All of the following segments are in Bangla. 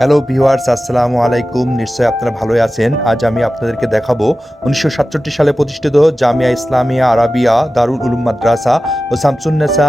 হ্যালো ভিউয়ার্স আসসালামু আলাইকুম। নিশ্চয়ই আপনারা ভালোই আছেন। আজ আমি আপনাদেরকে দেখাবো উনিশশো সাতষট্টি সালে প্রতিষ্ঠিত জামিয়া ইসলামিয়া আরাবিয়া দারুল উলুম মাদ্রাসা ও শামসুন্নেসা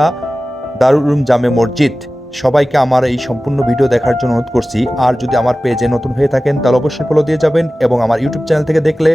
দারুল উলুম জামে মসজিদ। সবাইকে আমার এই সম্পূর্ণ ভিডিও দেখার জন্য অনুরোধ করছি। আর যদি আমার পেজে নতুন হয়ে থাকেন, তাহলে অবশ্যই ফলো দিয়ে যাবেন এবং আমার ইউটিউব চ্যানেল থেকে দেখলে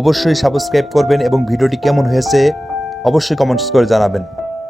অবশ্যই সাবস্ক্রাইব করবেন এবং ভিডিওটি কেমন হয়েছে অবশ্যই কমেন্টস করে জানাবেন।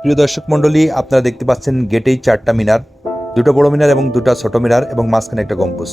প্রিয় দর্শক মণ্ডলী, আপনারা দেখতে পাচ্ছেন গেটেই চারটা মিনার। দুটো বড় মিনার এবং দুটো ছোট মিনার এবং মাঝখানে একটা গম্বুজ।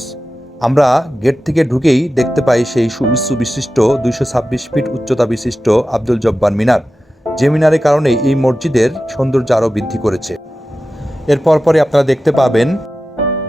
আমরা গেট থেকে ঢুকেই দেখতে পাই সেই সুউচ্চ বিশিষ্ট দুইশো ছাব্বিশ ফিট উচ্চতা বিশিষ্ট আব্দুল জব্বার মিনার, যে মিনারের কারণে এই মসজিদের সৌন্দর্য আরও বৃদ্ধি করেছে। এরপর পরে আপনারা দেখতে পাবেন,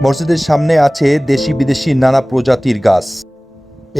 মসজিদের সামনে আছে দেশি বিদেশি নানা প্রজাতির গাছ।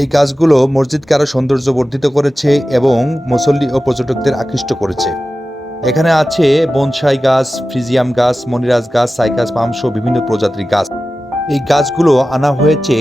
এই গাছগুলো মসজিদকে আরও সৌন্দর্য বর্ধিত করেছে এবং মুসল্লি ও পর্যটকদের আকৃষ্ট করেছে। এখানে আছে বনসাই গাছ, ফ্রিজিয়াম গাছ, মনিরাজ গাছ, সাইকাস, পাম সহ বিভিন্ন প্রজাতির গাছ। এই গাছগুলো আনা হয়েছে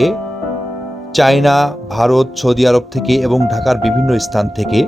চায়না, ভারত, সৌদি আরব থেকে এবং ঢাকার বিভিন্ন স্থান থেকে।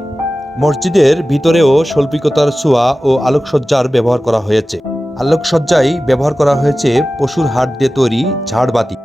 মসজিদের ভিতরেও শৈল্পিকতার ছোঁয়া ও আলোকসজ্জার ব্যবহার করা হয়েছে। আলোকসজ্জায় ব্যবহার করা হয়েছে পশুর হাট দিয়ে তৈরি ঝাড়বাতি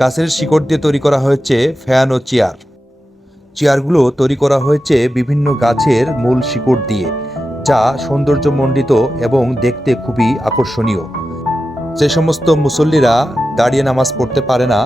গাছের শিকড় দিয়ে তৈরি করা হয়েছে ফ্যান ও চেয়ার। চেয়ারগুলো তৈরি করা হয়েছে বিভিন্ন গাছের মূল শিকড় দিয়ে। যা সৌন্দর্যমণ্ডিত এবং দেখতে খুবই আকর্ষণীয়। যে সমস্ত মুসল্লিরা দাঁড়িয়ে নামাজ পড়তে পারে না,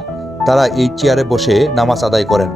তারা এই চেয়ারে বসে নামাজ আদায় করেন।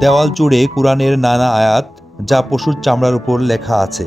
দেওয়াল জুড়ে কোরআনের নানা আয়াত যা পশুর চামড়ার উপর লেখা আছে।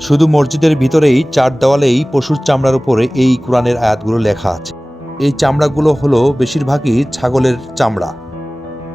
শুধু মসজিদের ভিতরেই চার দেওয়ালেই পশুর চামড়ার উপরে এই কোরআনের আয়াতগুলো লেখা আছে। এই চামড়াগুলো হলো বেশিরভাগই ছাগলের চামড়া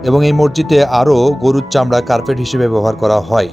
এবং এই মসজিদে আরও গরুর চামড়া কার্পেট হিসেবে ব্যবহার করা হয়।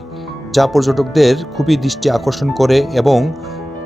যা পর্যটকদের খুবই দৃষ্টি আকর্ষণ করে এবং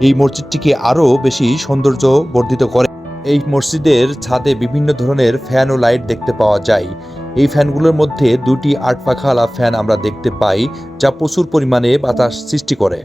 এই মসজিদটিকে আরও বেশি সৌন্দর্য বর্ধিত করে। এই মসজিদের ছাদে বিভিন্ন ধরনের ফ্যান ও লাইট দেখতে পাওয়া যায়। এই ফ্যানগুলোর মধ্যে দুটি আট পাখাওয়ালা ফ্যান আমরা দেখতে পাই, যা প্রচুর পরিমাণে বাতাস সৃষ্টি করে।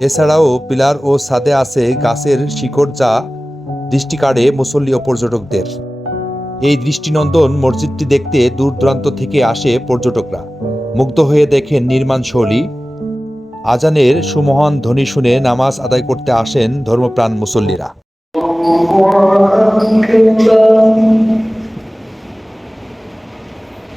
এছাড়াও পিলার ও ছাদে আছে গাছের শিকড় যা দৃষ্টি কাড়ে মুসল্লি ও পর্যটকদের। এই দৃষ্টিনন্দন মসজিদটি দেখতে দূর দূরান্ত থেকে আসে পর্যটকরা। মুগ্ধ হয়ে দেখেন নির্মাণ শৈলী আজানের সুমহান ধ্বনি শুনে নামাজ আদায় করতে আসেন ধর্মপ্রাণ মুসল্লিরা।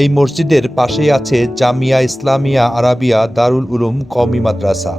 এই মসজিদের পাশেই আছে জামিয়া ইসলামিয়া আরাবিয়া দারুল উলুম কওমি মাদ্রাসা।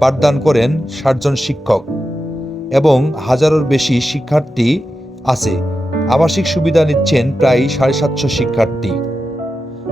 পাঠদান করেন ষাটজন শিক্ষক এবং হাজারোর বেশি শিক্ষার্থী আছে। আবাসিক সুবিধা নিচ্ছেন প্রায় সাড়ে সাতশো শিক্ষার্থী।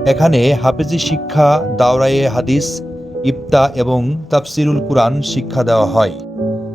এখানে হাফেজি শিক্ষা, দাওরায়ে হাদিস, ইফতা এবং তাফসিরুল কুরআন শিক্ষা দেওয়া হয়।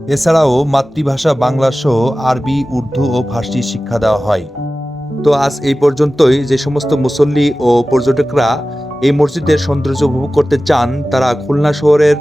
এছাড়াও মাতৃভাষা বাংলা সহ আরবি, উর্দু ও ফার্সি শিক্ষা দেওয়া হয়। তো আজ এই পর্যন্তই। যে সমস্ত মুসল্লি ও পর্যটকরা এই মসজিদের সৌন্দর্য উপভোগ করতে চান, তারা খুলনা শহরের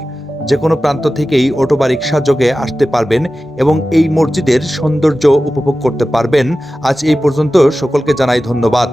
যে কোনো প্রান্ত থেকেই অটো বা রিক্সা যোগে আসতে পারবেন এবং এই মসজিদের সৌন্দর্য উপভোগ করতে পারবেন। আজ এই পর্যন্ত সকলকে জানাই ধন্যবাদ।